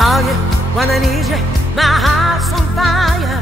call you when I need you. My heart's on fire.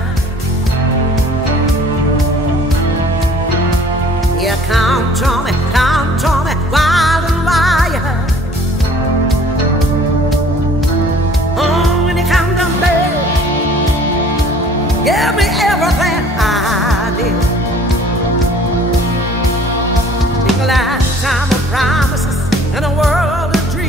You can't draw me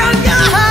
on your heart.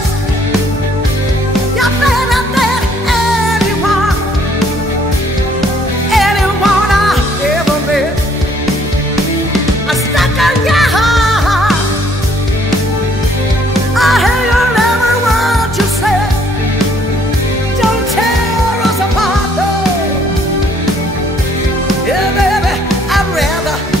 moeda